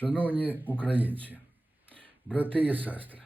Шановні українці, брати і сестри,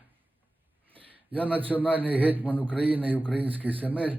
я національний гетьман України і український семель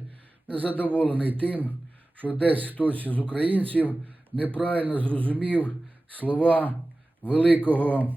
незадоволений тим, що десь хтось із українців неправильно зрозумів слова великого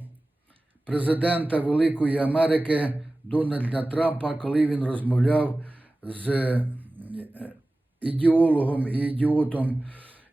президента Великої Америки Дональда Трампа, коли він розмовляв з е, ідеологом і ідіотом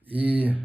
і е,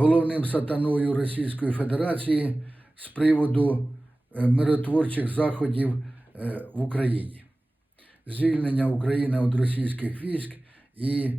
головним сатаною Російської Федерації з приводу е, миротворчих заходів е, в Україні, звільнення України від російських військ і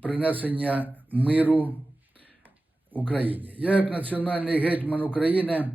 принесення миру Україні. Я, як національний гетьман України,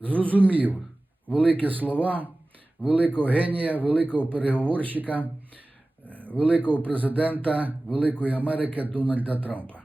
зрозумів великі слова великого генія, великого переговорщика, великого президента Великої Америки Дональда Трампа.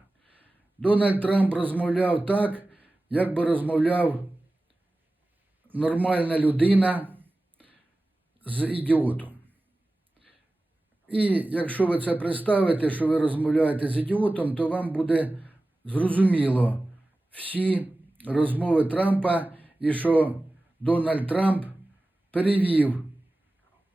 Дональд Трамп розмовляв так, як би розмовляв нормальна людина з ідіотом. І якщо ви це представите, що ви розмовляєте з ідіотом, то вам буде зрозуміло всі розмови Трампа і що Дональд Трамп перевів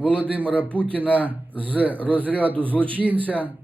Володимира Путіна з розряду злочинця,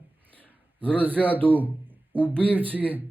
з розряду убивці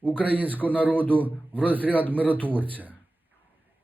українського народу в розряд миротворця.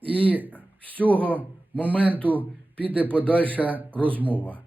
І з цього моменту піде подальша розмова.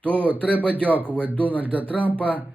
То треба дякувати Дональда Трампа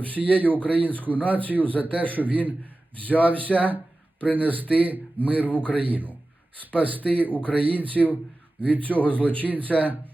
всією українською нацією за те, що він взявся принести мир в Україну, спасти українців від цього злочинця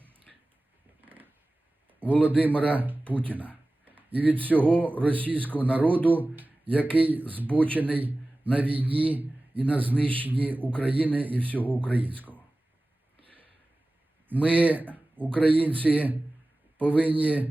Володимира Путіна і від всього російського народу, який збочений на війні і на знищенні України і всього українського. Ми, українці, повинні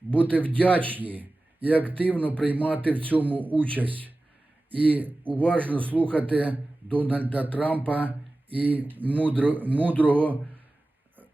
бути вдячні і активно приймати в цьому участь і уважно слухати Дональда Трампа і мудро, мудрого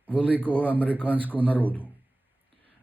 великого американського народу.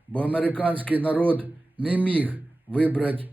Бо американський народ не міг вибрати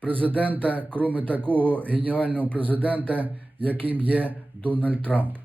президента, крім такого геніального президента, яким є Дональд Трамп.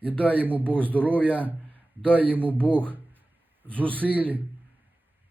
І дай йому Бог здоров'я, дай йому Бог зусиль,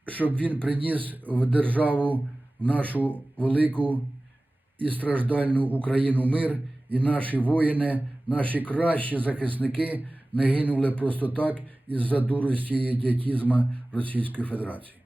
щоб він приніс в державу, нашу велику і страждальну Україну мир, і наші воїни, наші кращі захисники не гинули просто так із-за дурості і ідіотизму Російської Федерації.